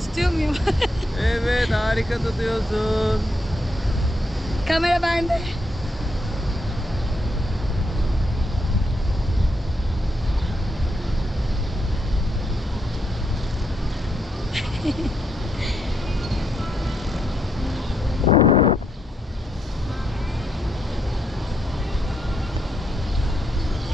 tutuyor muyum? Evet harika tutuyorsun. Kamera bende. Yanda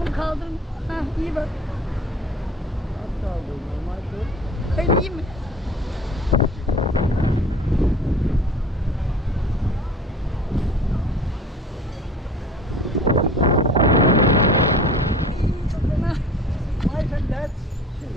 Onu kaldırın. Ha iyi bak. Az kaldı normal tut. Öyle iyi mi?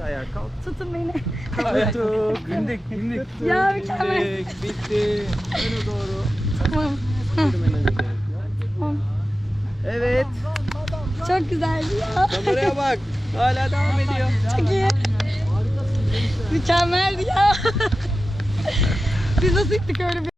Ayağa kalk. Tutun beni. Tuttuk. Bindik bindik. Ya, mükemmel. Bindik, Bitti. Öne doğru. Evet. Çok güzeldi ya. Kameraya bak. Hala devam ediyor. Çok iyi. Mükemmeldi ya. Biz nasıl gittik öyle bir